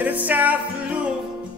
headed south Louisville.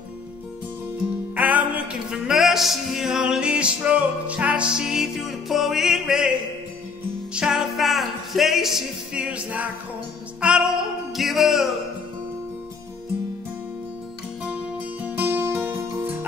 I'm looking for mercy on this road. Try to see through the pouring rain. Try to find a place that feels like home. 'Cause I don't give up.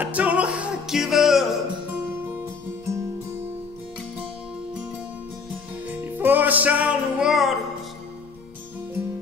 I don't know how to give up. Voice on the waters.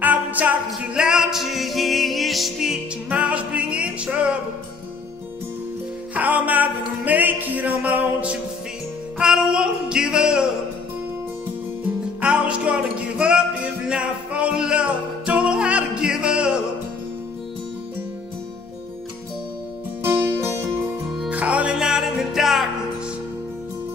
I've been talking too loud to hear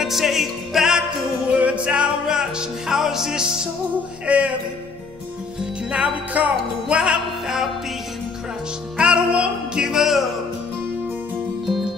I take back the words I rush? And how is this so heavy? Can I become the wild without being crushed? I don't wanna give up.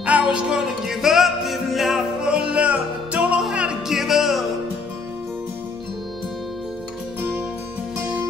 I was gonna give up if not for love. I don't know how to give up.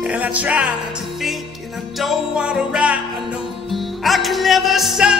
And I try to think and I don't wanna write. I know I can never suck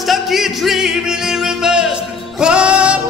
stuck here dreaming in reverse. Oh,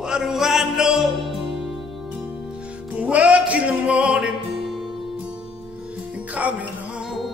what do I know? Work in the morning and coming home.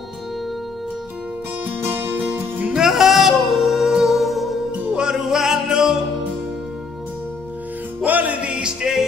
No, what do I know? One of these days,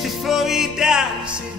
before he said,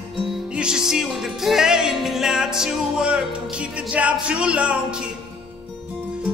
You should see what they're paying me not to work. Don't keep the job too long, kid.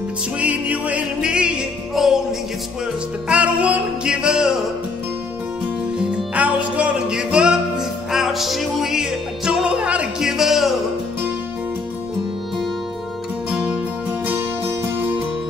Between you and me, it only gets worse. But I don't wanna give up. And I was gonna give up without you here. I don't know how to give up.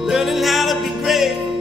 Learning how to be grateful.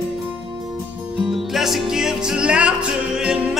The blessed gift of laughter in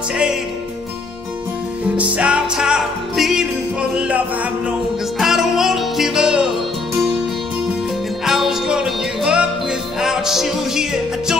the table. A soft heart pleading for the love I've known. Cause I don't wanna give up. And I was gonna give up without you here. I don't how